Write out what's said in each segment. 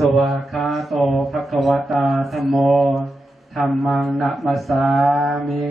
สวากาโตภะควตาธโมธรรมังนะมัสามิ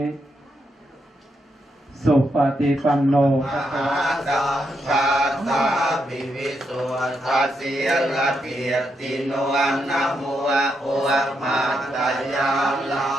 สุปฏิปันโนภะคะวะสังฆาตาภิวิสุทัสเสียละเกียรติโนวันนะโมะโอะมาตายาลา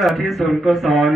อที่ส่วนกุศล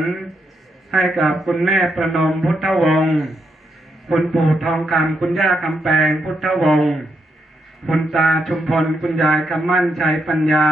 ให้กับคุณแม่ประนมพุทธวงศ์คุณปู่ทองคำคุณย่าคำแปงพุทธวงศ์คุณตาชุมพลคุณยายคำมั่นชัยปัญญา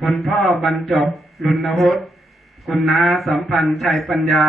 คุณพ่อบรรจบลุนวุฒิคุณน้าสัมพันธ์ชัยปัญญา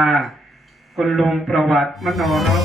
คุณลุงประวัติมโนรส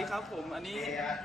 ดีครับผม อันนี้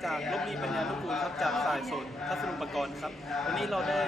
จากลบนีปัญญานุกูลครับจากสายสนทัศนุปกรณ์ครับ วันนี้เราได้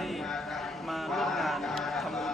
มาร่วมงานทำบุญ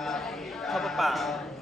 ทอดประป่า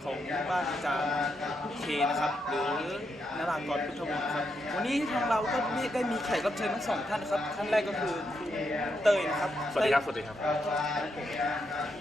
ของบ้านอาจารย์เคนะครับ หรือ นารากรพุทธวงศ์ครับ วันนี้ทางเราก็ได้มีแขกรับเชิญทั้งสองท่านนะครับท่านแรกก็คือคุณเตยนะครับสวัสดีครับสวัสดีครับ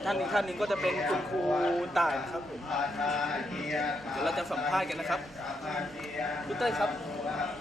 ท่านอีกท่านหนึ่งก็จะเป็นคุณครูต่ายนะครับผมเดี๋ยวเราจะสัมภาษณ์กันนะครับคุณเต้ยครับ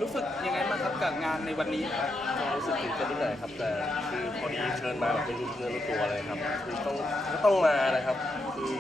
รู้สึกยังไงบ้างครับกับงานในวันนี้ครับรู้สึกตื่นเต้นนิดหน่อยครับแต่คือพอดีเชิญมาแบบเป็นรู้เนื้อรู้ตัวเลยครับคือต้องก็ต้องมานะครับ คือ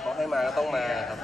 เขาให้มาก็ต้องมาครับ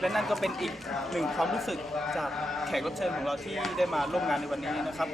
และนั่นก็เป็นอีกหนึ่งความรู้สึกจากแขกรับเชิญของเราที่ได้มาร่วมงานในวันนี้นะครับ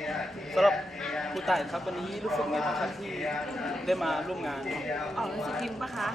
สำหรับครูต่ายครับวันนี้รู้สึกไงบ้างครับที่ได้มาร่วมงานอ๋อรู้สึกยิ้มปะคะ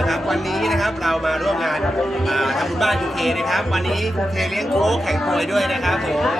นุกูลนะครับ วันนี้นะครับเรามาร่วมงานอ่าทำบุญบ้านยูเคนะครับ วันนี้ยูเคเลี้ยงโค้กแข่งปวยด้วยนะครับผม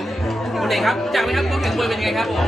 คุณเอกครับรู้จากไหมครับพวกแข่งมวยเป็นยังไงครับผม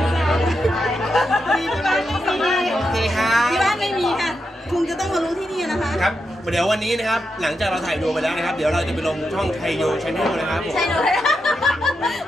ที่บ้านไม่มีโอเคครับที่บ้านไม่มีค่ะคุณจะต้องมารู้ที่นี่นะคะครับเดี๋ยววันนี้นะครับหลังจากเราถ่ายดูไปแล้วนะครับ เดี๋ยวเราจะไปลงช่องไทยโยชแนลนะครับผมใช่เลย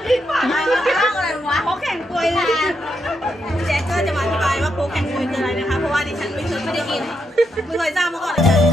พี่ผ่านมาข้างอะไรวะโค้กแข่งกลวยนะแจ็คก็จะมาอธิบายว่าโค้กแข่งกลวยคืออะไรนะคะ เพราะว่าดิฉันไม่เคยไม่ได้กินไม่เคยทราบมาก่อนเลยค่ะ